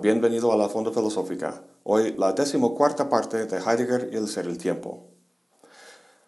Bienvenido a la Fonda Filosófica. Hoy la decimocuarta parte de Heidegger y el ser el tiempo.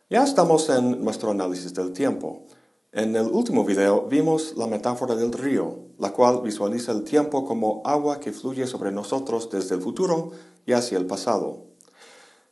Ya estamos en nuestro análisis del tiempo. En el último video vimos la metáfora del río, la cual visualiza el tiempo como agua que fluye sobre nosotros desde el futuro y hacia el pasado.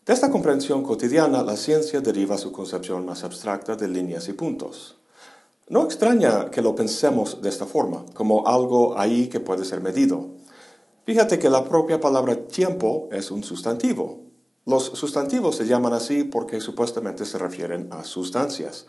De esta comprensión cotidiana, la ciencia deriva su concepción más abstracta de líneas y puntos. No extraña que lo pensemos de esta forma, como algo ahí que puede ser medido. Fíjate que la propia palabra tiempo es un sustantivo. Los sustantivos se llaman así porque supuestamente se refieren a sustancias.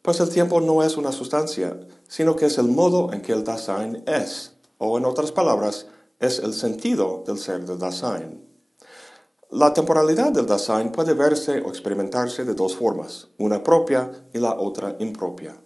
Pues el tiempo no es una sustancia, sino que es el modo en que el Dasein es, o en otras palabras, es el sentido del ser del Dasein. La temporalidad del Dasein puede verse o experimentarse de dos formas, una propia y la otra impropia.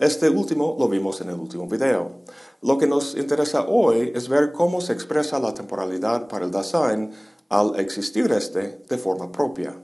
Este último lo vimos en el último video. Lo que nos interesa hoy es ver cómo se expresa la temporalidad para el Dasein al existir este de forma propia.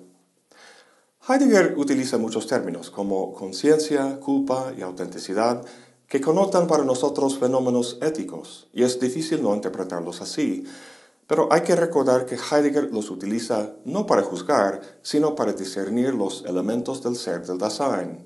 Heidegger utiliza muchos términos como conciencia, culpa y autenticidad que connotan para nosotros fenómenos éticos, y es difícil no interpretarlos así, pero hay que recordar que Heidegger los utiliza no para juzgar, sino para discernir los elementos del ser del Dasein.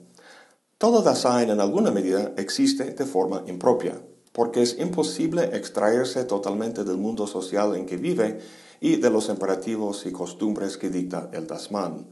Todo Dasein en alguna medida existe de forma impropia, porque es imposible extraerse totalmente del mundo social en que vive y de los imperativos y costumbres que dicta el Dasman.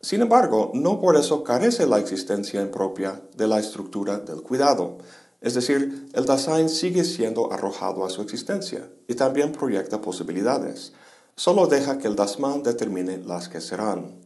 Sin embargo, no por eso carece la existencia impropia de la estructura del cuidado, es decir, el Dasein sigue siendo arrojado a su existencia y también proyecta posibilidades, solo deja que el Dasman determine las que serán.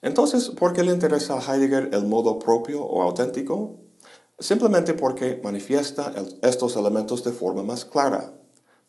Entonces, ¿por qué le interesa a Heidegger el modo propio o auténtico? Simplemente porque manifiesta estos elementos de forma más clara.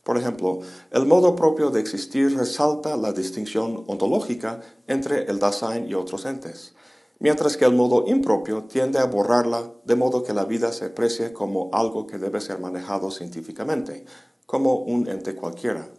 Por ejemplo, el modo propio de existir resalta la distinción ontológica entre el Dasein y otros entes, mientras que el modo impropio tiende a borrarla de modo que la vida se aprecie como algo que debe ser manejado científicamente, como un ente cualquiera.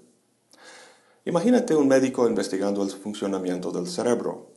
Imagínate un médico investigando el funcionamiento del cerebro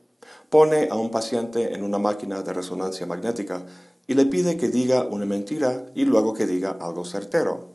pone a un paciente en una máquina de resonancia magnética y le pide que diga una mentira y luego que diga algo certero.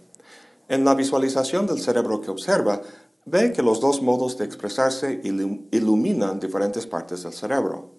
En la visualización del cerebro que observa, ve que los dos modos de expresarse iluminan diferentes partes del cerebro.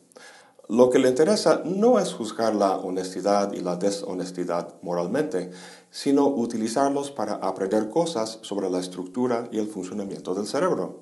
Lo que le interesa no es juzgar la honestidad y la deshonestidad moralmente, sino utilizarlos para aprender cosas sobre la estructura y el funcionamiento del cerebro.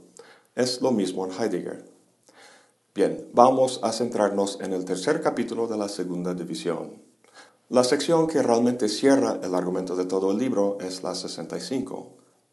Es lo mismo en Heidegger. Bien, vamos a centrarnos en el tercer capítulo de la segunda división. La sección que realmente cierra el argumento de todo el libro es la 65.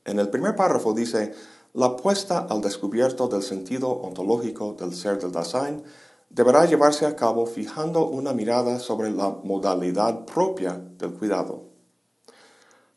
En el primer párrafo dice, la apuesta al descubierto del sentido ontológico del ser del Dasein deberá llevarse a cabo fijando una mirada sobre la modalidad propia del cuidado.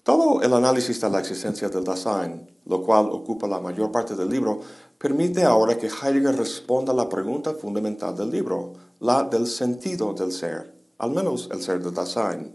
Todo el análisis de la existencia del Dasein, lo cual ocupa la mayor parte del libro, permite ahora que Heidegger responda a la pregunta fundamental del libro, la del sentido del ser, al menos el ser de Dasein.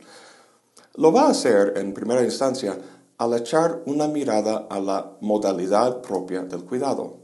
Lo va a hacer en primera instancia al echar una mirada a la modalidad propia del cuidado.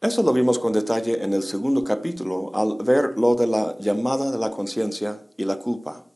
Eso lo vimos con detalle en el segundo capítulo al ver lo de la llamada de la conciencia y la culpa.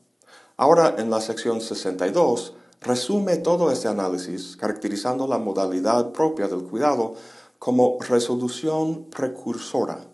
Ahora en la sección 62 resume todo este análisis caracterizando la modalidad propia del cuidado como resolución precursora.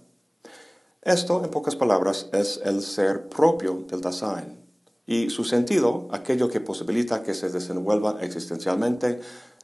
Esto, en pocas palabras, es el ser propio del Dasein, y su sentido, aquello que posibilita que se desenvuelva existencialmente,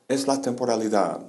es la temporalidad.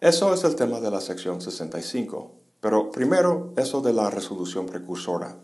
Eso es el tema de la sección 65, pero primero eso de la resolución precursora.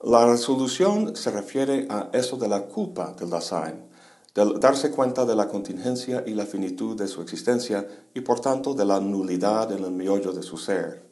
La resolución se refiere a eso de la culpa del Dasein, del darse cuenta de la contingencia y la finitud de su existencia y por tanto de la nulidad en el miollo de su ser.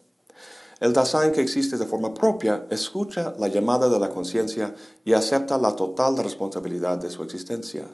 El Dasein que existe de forma propia escucha la llamada de la conciencia y acepta la total responsabilidad de su existencia.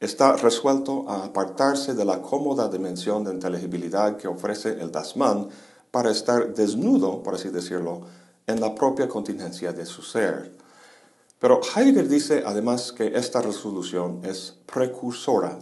Está resuelto a apartarse de la cómoda dimensión de inteligibilidad que ofrece el Dasman para estar desnudo, por así decirlo, en la propia contingencia de su ser. Pero Heidegger dice además que esta resolución es precursora.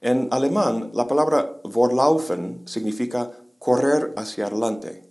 En alemán, la palabra Vorlaufen significa correr hacia adelante.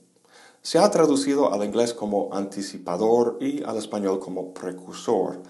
Se ha traducido al inglés como anticipador y al español como precursor.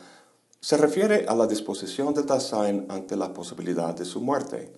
Se refiere a la disposición de Dasein ante la posibilidad de su muerte.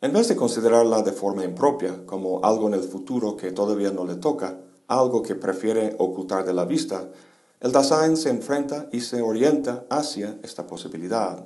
En vez de considerarla de forma impropia, como algo en el futuro que todavía no le toca, algo que prefiere ocultar de la vista, el Dasein se enfrenta y se orienta hacia esta posibilidad.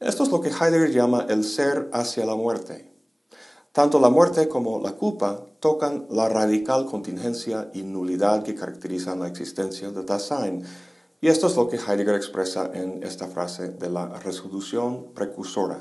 Esto es lo que Heidegger llama el ser hacia la muerte. Tanto la muerte como la culpa tocan la radical contingencia y nulidad que caracterizan la existencia del Dasein, y esto es lo que Heidegger expresa en esta frase de la resolución precursora.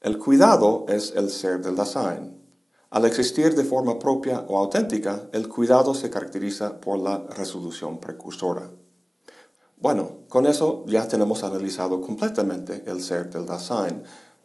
El cuidado es el ser del Dasein. Al existir de forma propia o auténtica, el cuidado se caracteriza por la resolución precursora. Bueno, con eso ya tenemos analizado completamente el ser del Dasein,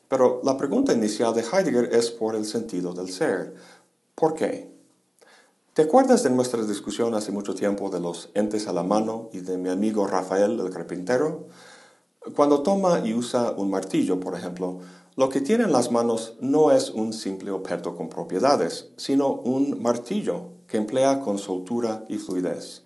pero la pregunta inicial de Heidegger es por el sentido del ser. ¿Por qué? ¿Te acuerdas de nuestra discusión hace mucho tiempo de los entes a la mano y de mi amigo Rafael el carpintero? Cuando toma y usa un martillo, por ejemplo, lo que tiene en las manos no es un simple objeto con propiedades, sino un martillo que emplea con soltura y fluidez.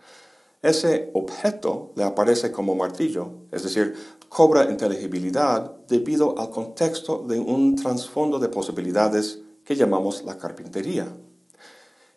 Ese objeto le aparece como martillo, es decir, cobra inteligibilidad debido al contexto de un trasfondo de posibilidades que llamamos la carpintería.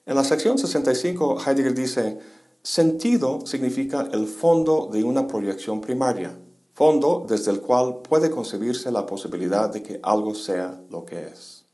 En la sección 65, Heidegger dice, sentido significa el fondo de una proyección primaria, fondo desde el cual puede concebirse la posibilidad de que algo sea lo que es.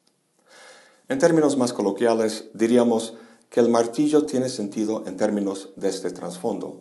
En términos más coloquiales, diríamos que el martillo tiene sentido en términos de este trasfondo.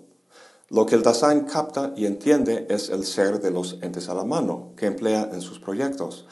Lo que el Dasein capta y entiende es el ser de los entes a la mano que emplea en sus proyectos,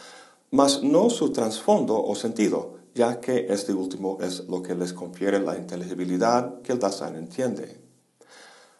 mas no su trasfondo o sentido, ya que este último es lo que les confiere la inteligibilidad que el Dasein entiende.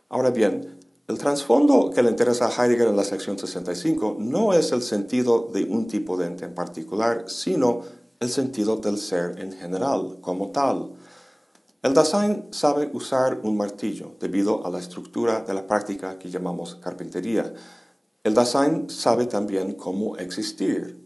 Ahora bien, el trasfondo que le interesa a Heidegger en la sección 65 no es el sentido de un tipo de ente en particular, sino el sentido del ser en general, como tal. El Dasein sabe usar un martillo debido a la estructura de la práctica que llamamos carpintería. El Dasein sabe también cómo existir.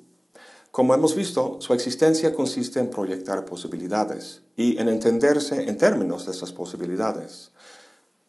Como hemos visto, su existencia consiste en proyectar posibilidades y en entenderse en términos de esas posibilidades.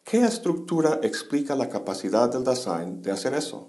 ¿Qué estructura explica la capacidad del Dasein de hacer eso?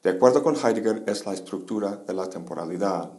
De acuerdo con Heidegger, es la estructura de la temporalidad.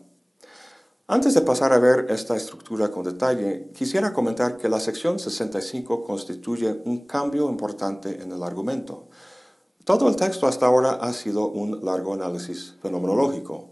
Antes de pasar a ver esta estructura con detalle, quisiera comentar que la sección 65 constituye un cambio importante en el argumento. Todo el texto hasta ahora ha sido un largo análisis fenomenológico.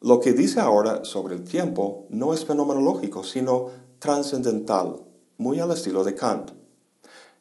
Lo que dice ahora sobre el tiempo no es fenomenológico, sino trascendental, muy al estilo de Kant.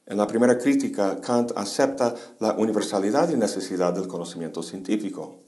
En la primera crítica, Kant acepta la universalidad y necesidad del conocimiento científico.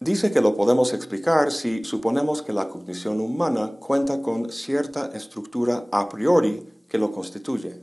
Dice que lo podemos explicar si suponemos que la cognición humana cuenta con cierta estructura a priori que lo constituye.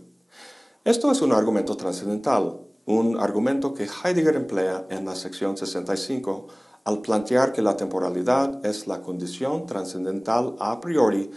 Esto es un argumento trascendental, un argumento que Heidegger emplea en la sección 65 al plantear que la temporalidad es la condición trascendental a priori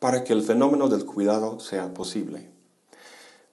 para que el fenómeno del cuidado sea posible.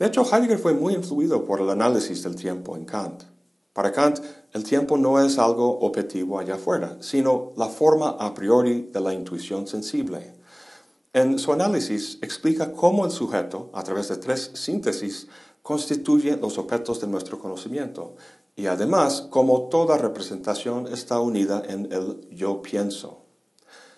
De hecho, Heidegger fue muy influido por el análisis del tiempo en Kant. Para Kant, el tiempo no es algo objetivo allá afuera, sino la forma a priori de la intuición sensible. En su análisis explica cómo el sujeto, a través de tres síntesis, constituye los objetos de nuestro conocimiento y además cómo toda representación está unida en el yo pienso.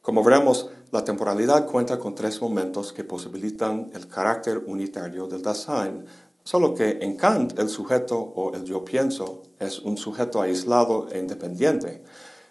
Como veremos, la temporalidad cuenta con tres momentos que posibilitan el carácter unitario del Dasein, solo que en Kant el sujeto o el yo pienso es un sujeto aislado e independiente,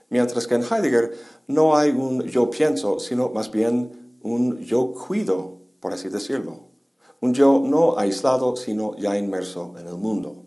mientras que en Heidegger no hay un yo pienso, sino más bien un yo cuido, por así decirlo. Un yo no aislado, sino ya inmerso en el mundo.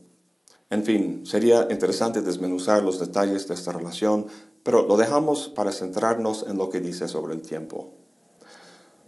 En fin, sería interesante desmenuzar los detalles de esta relación, pero lo dejamos para centrarnos en lo que dice sobre el tiempo.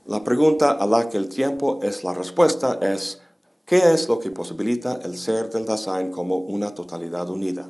La pregunta a la que el tiempo es la respuesta es, ¿qué es lo que posibilita el ser del Dasein como una totalidad unida?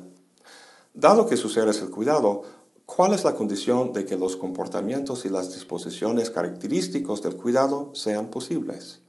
Dado que su ser es el cuidado, ¿cuál es la condición de que los comportamientos y las disposiciones característicos del cuidado sean posibles?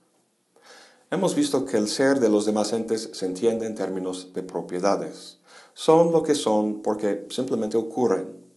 Hemos visto que el ser de los demás entes se entiende en términos de propiedades. Son lo que son porque simplemente ocurren.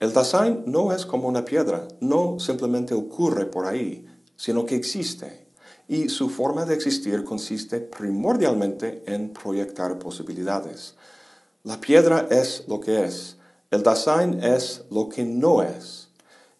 El Dasein no es como una piedra, no simplemente ocurre por ahí, sino que existe. Y su forma de existir consiste primordialmente en proyectar posibilidades. La piedra es lo que es, el Dasein es lo que no es.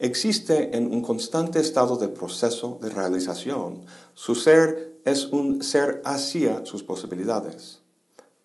existe en un constante estado de proceso de realización. Su ser es un ser hacia sus posibilidades.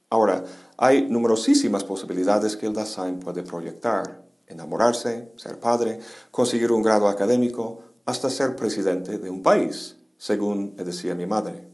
Ahora, hay numerosísimas posibilidades que el Dasein puede proyectar. Enamorarse, ser padre, conseguir un grado académico, hasta ser presidente de un país, según decía mi madre.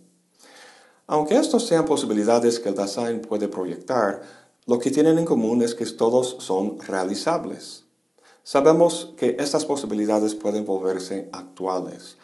Aunque estos sean posibilidades que el Dasein puede proyectar, lo que tienen en común es que todos son realizables. Sabemos que estas posibilidades pueden volverse actuales,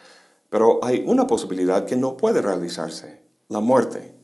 pero hay una posibilidad que no puede realizarse, la muerte.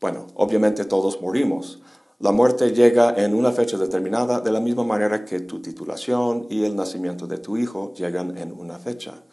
Bueno, obviamente todos morimos. La muerte llega en una fecha determinada de la misma manera que tu titulación y el nacimiento de tu hijo llegan en una fecha.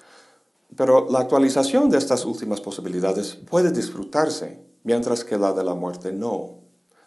Pero la actualización de estas últimas posibilidades puede disfrutarse, mientras que la de la muerte no.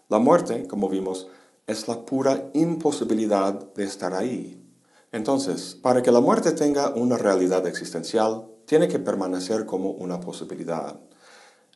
La muerte, como vimos, es la pura imposibilidad de estar ahí. Entonces, para que la muerte tenga una realidad existencial, tiene que permanecer como una posibilidad.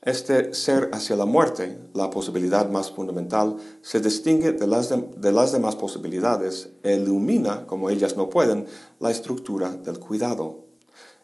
Este ser hacia la muerte, la posibilidad más fundamental, se distingue de las, de, las, demás posibilidades e ilumina, como ellas no pueden, la estructura del cuidado.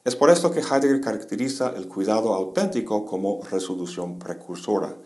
Es por esto que Heidegger caracteriza el cuidado auténtico como resolución precursora.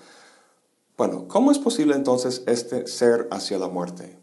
Bueno, ¿cómo es posible entonces este ser hacia la muerte?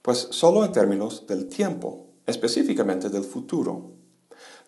Pues solo en términos del tiempo, específicamente del futuro.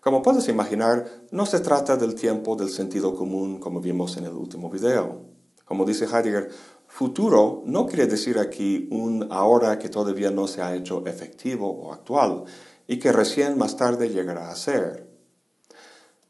Como puedes imaginar, no se trata del tiempo del sentido común como vimos en el último video. Como dice Heidegger, futuro no quiere decir aquí un ahora que todavía no se ha hecho efectivo o actual y que recién más tarde llegará a ser.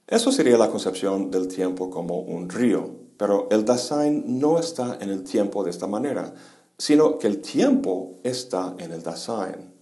Eso sería la concepción del tiempo como un río, pero el Dasein no está en el tiempo de esta manera, sino que el tiempo está en el Dasein.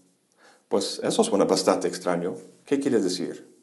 Pues eso suena bastante extraño. ¿Qué quiere decir?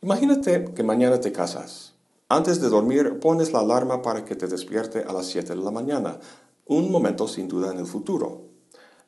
Imagínate que mañana te casas. Antes de dormir pones la alarma para que te despierte a las 7 de la mañana, un momento sin duda en el futuro.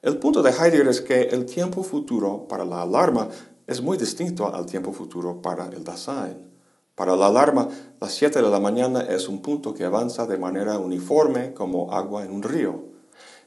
El punto de Heidegger es que el tiempo futuro para la alarma es muy distinto al tiempo futuro para el Dasein. Para la alarma, las 7 de la mañana es un punto que avanza de manera uniforme como agua en un río.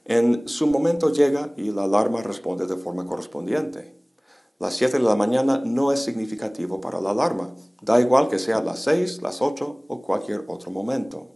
En su momento llega y la alarma responde de forma correspondiente. Las 7 de la mañana no es significativo para la alarma. Da igual que sea las 6, las 8 o cualquier otro momento.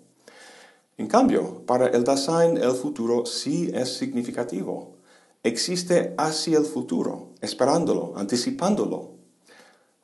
En cambio, para el Dasein el futuro sí es significativo. Existe hacia el futuro, esperándolo, anticipándolo.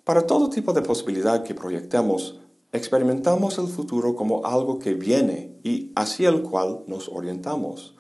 Para todo tipo de posibilidad que proyectemos, experimentamos el futuro como algo que viene y hacia el cual nos orientamos.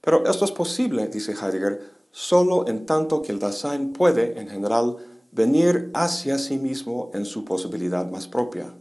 Pero esto es posible, dice Heidegger, solo en tanto que el Dasein puede, en general, venir hacia sí mismo en su posibilidad más propia.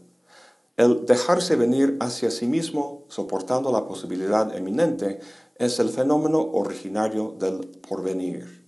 El dejarse venir hacia sí mismo, soportando la posibilidad eminente, es el fenómeno originario del porvenir.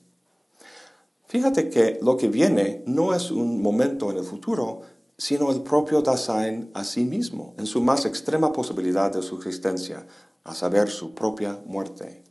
Fíjate que lo que viene no es un momento en el futuro, sino el propio Dasein a sí mismo, en su más extrema posibilidad de subsistencia, a saber, su propia muerte.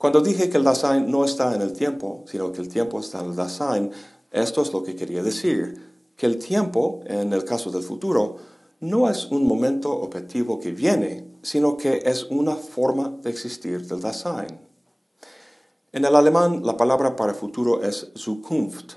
Cuando dije que el Dasein no está en el tiempo, sino que el tiempo está en el Dasein, esto es lo que quería decir, que el tiempo, en el caso del futuro, no es un momento objetivo que viene, sino que es una forma de existir del Dasein. En el alemán la palabra para futuro es Zukunft,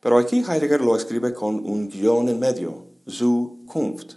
pero aquí Heidegger lo escribe con un guion en medio, Zukunft,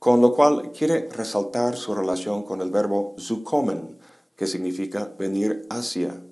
con lo cual quiere resaltar su relación con el verbo zukommen, que significa venir hacia.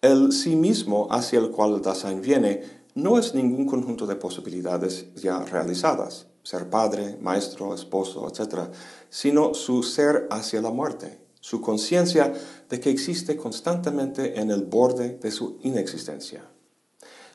El sí mismo hacia el cual el Dasein viene no es ningún conjunto de posibilidades ya realizadas, ser padre, maestro, esposo, etc., sino su ser hacia la muerte, su conciencia de que existe constantemente en el borde de su inexistencia.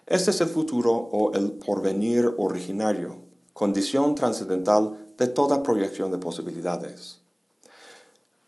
Este es el futuro o el porvenir originario, condición trascendental de toda proyección de posibilidades.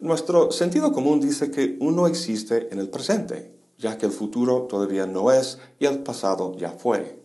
Nuestro sentido común dice que uno existe en el presente, ya que el futuro todavía no es y el pasado ya fue.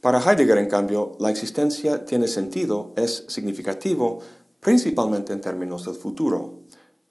Para Heidegger, en cambio, la existencia tiene sentido, es significativo, principalmente en términos del futuro.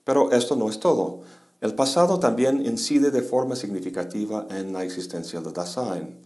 Pero esto no es todo. El pasado también incide de forma significativa en la existencia del Dasein.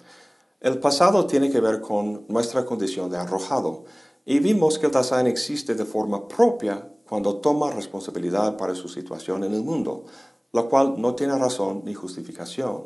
El pasado tiene que ver con nuestra condición de arrojado, y vimos que el Dasein existe de forma propia cuando toma responsabilidad para su situación en el mundo, lo cual no tiene razón ni justificación.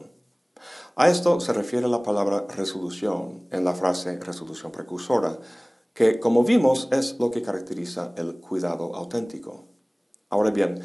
A esto se refiere la palabra resolución en la frase resolución precursora, que como vimos es lo que caracteriza el cuidado auténtico. Ahora bien,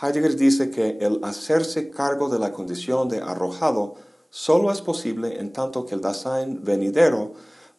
Heidegger dice que el hacerse cargo de la condición de arrojado solo es posible en tanto que el Dasein venidero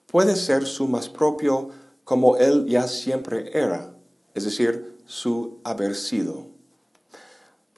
puede ser su más propio como él ya siempre era, es decir, su haber sido.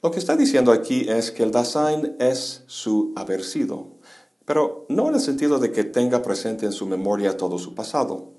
Lo que está diciendo aquí es que el Dasein es su haber sido, pero no en el sentido de que tenga presente en su memoria todo su pasado.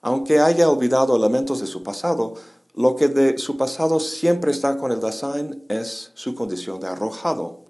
Aunque haya olvidado elementos de su pasado, lo que de su pasado siempre está con el Dasein es su condición de arrojado.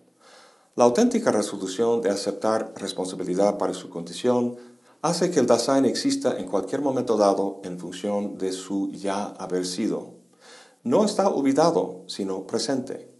La auténtica resolución de aceptar responsabilidad para su condición hace que el Dasein exista en cualquier momento dado en función de su ya haber sido. No está olvidado, sino presente.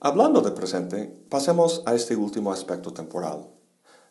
Hablando de presente, pasemos a este último aspecto temporal.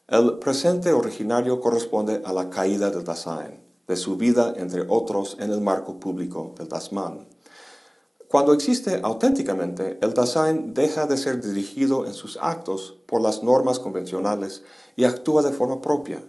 El presente originario corresponde a la caída del Dasein de su vida entre otros en el marco público del Dasman. Cuando existe auténticamente, el Dasein deja de ser dirigido en sus actos por las normas convencionales y actúa de forma propia.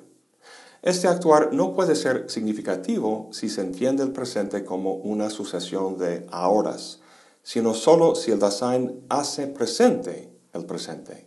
Este actuar no puede ser significativo si se entiende el presente como una sucesión de ahoras, sino solo si el Dasein hace presente el presente.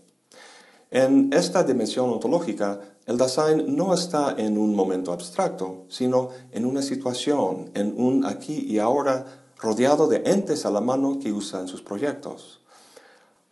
En esta dimensión ontológica, el Dasein no está en un momento abstracto, sino en una situación, en un aquí y ahora rodeado de entes a la mano que usa en sus proyectos.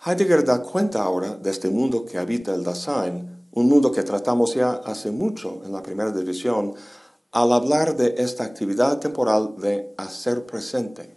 Heidegger da cuenta ahora de este mundo que habita el Dasein, un mundo que tratamos ya hace mucho en la primera división, al hablar de esta actividad temporal de hacer presente.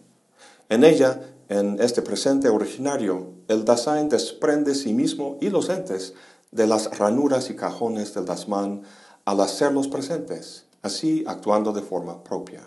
En ella, en este presente originario, el Dasein desprende sí mismo y los entes de las ranuras y cajones del Dasman al hacerlos presentes, así actuando de forma propia.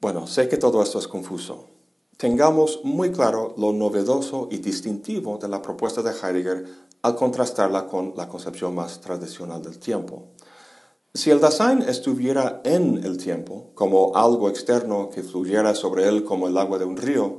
Bueno, sé que todo esto es confuso. Tengamos muy claro lo novedoso y distintivo de la propuesta de Heidegger al contrastarla con la concepción más tradicional del tiempo. Si el Dasein estuviera en el tiempo, como algo externo que fluyera sobre él como el agua de un río,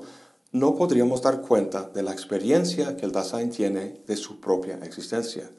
no podríamos dar cuenta de la experiencia que el Dasein tiene de su propia existencia.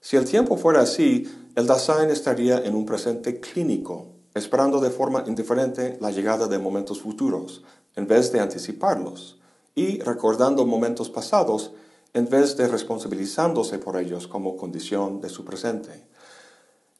Si el tiempo fuera así, el Dasein estaría en un presente clínico, esperando de forma indiferente la llegada de momentos futuros, en vez de anticiparlos, y recordando momentos pasados, en vez de responsabilizándose por ellos como condición de su presente.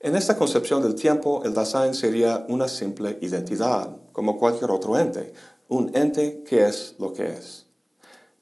En esta concepción del tiempo, el Dasein sería una simple identidad, como cualquier otro ente, un ente que es lo que es.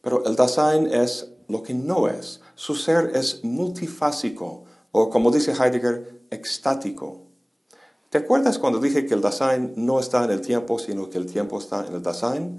Pero el Dasein es lo que no es. Su ser es multifásico, o como dice Heidegger, extático. ¿Te acuerdas cuando dije que el Dasein no está en el tiempo, sino que el tiempo está en el Dasein?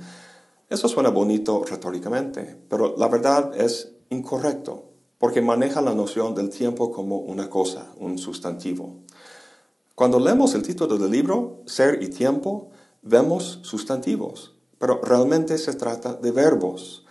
Eso suena bonito retóricamente, pero la verdad es incorrecto porque maneja la noción del tiempo como una cosa, un sustantivo. Cuando leemos el título del libro, Ser y Tiempo, vemos sustantivos, pero realmente se trata de verbos.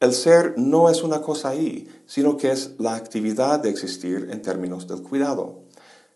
El ser no es una cosa ahí, sino que es la actividad de existir en términos del cuidado.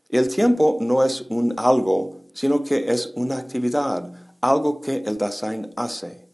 El tiempo no es un algo, sino que es una actividad, algo que el Dasein hace.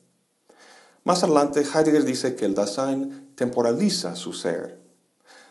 Más adelante, Heidegger dice que el Dasein temporaliza su ser.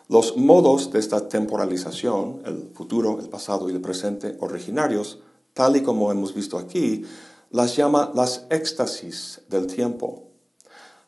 Los modos de esta temporalización, el futuro, el pasado y el presente originarios, tal y como hemos visto aquí, las llama las éxtasis del tiempo.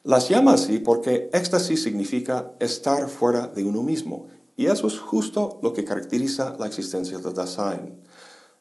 Las llama así porque éxtasis significa estar fuera de uno mismo, y eso es justo lo que caracteriza la existencia de Dasein.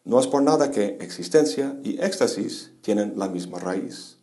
No es por nada que existencia y éxtasis tienen la misma raíz.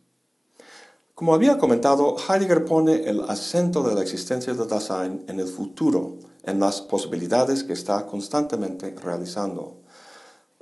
Como había comentado, Heidegger pone el acento de la existencia de Dasein en el futuro, en las posibilidades que está constantemente realizando.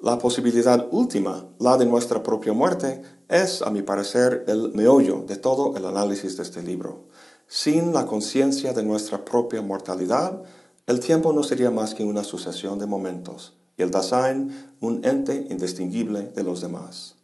La posibilidad última, la de nuestra propia muerte, es, a mi parecer, el meollo de todo el análisis de este libro. Sin la conciencia de nuestra propia mortalidad, el tiempo no sería más que una sucesión de momentos, y el Dasein un ente indistinguible de los demás.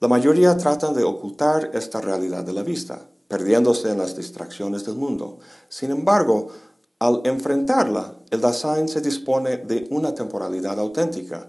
La mayoría tratan de ocultar esta realidad de la vista, perdiéndose en las distracciones del mundo. Sin embargo, al enfrentarla, el Dasein se dispone de una temporalidad auténtica,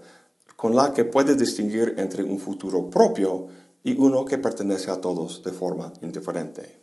con la que puede distinguir entre un futuro propio y uno que pertenece a todos de forma indiferente.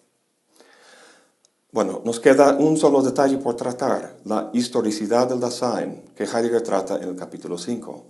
Bueno, nos queda un solo detalle por tratar, la historicidad del Dasein, que Heidegger trata en el capítulo 5.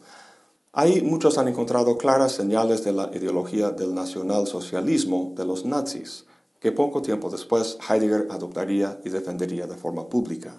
Ahí muchos han encontrado claras señales de la ideología del nacionalsocialismo de los nazis, que poco tiempo después Heidegger adoptaría y defendería de forma pública.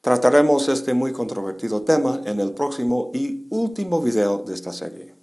Trataremos este muy controvertido tema en el próximo y último video de esta serie.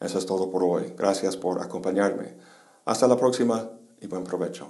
Eso es todo por hoy. Gracias por acompañarme. Hasta la próxima y buen provecho.